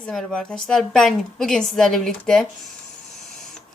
Herkese merhaba arkadaşlar. Ben. Bugün sizlerle birlikte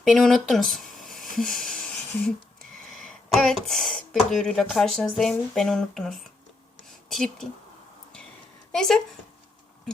beni unuttunuz. evet, bir duyuruyla karşınızdayım. Beni unuttunuz. Trip değil. Neyse.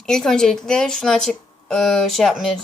İlk öncelikle şunu açık e, şey yapmaya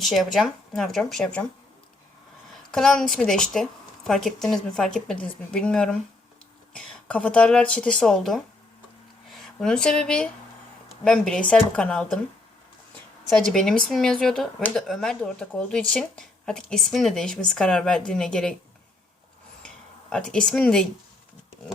şey yapacağım. Ne yapacağım? Şey yapacağım. Kanalın ismi değişti. Fark ettiniz mi, fark etmediniz mi bilmiyorum. Kafatarlar çetesi oldu. Bunun sebebi ben bireysel bir kanaldım. Sadece benim ismim yazıyordu ve de Ömer de ortak olduğu için artık ismin de değişmesi karar verdiğine gerek artık ismin de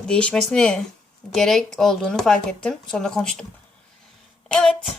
değişmesine gerek olduğunu fark ettim. Sonra konuştum. Evet.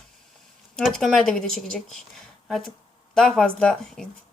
Artık Ömer de video çekecek. Artık daha fazla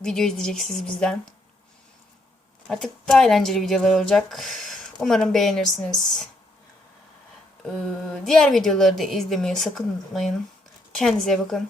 video izleyeceksiniz bizden. Artık daha eğlenceli videolar olacak. Umarım beğenirsiniz. Ee, diğer videoları da izlemeyi sakın unutmayın. Kendinize bakın.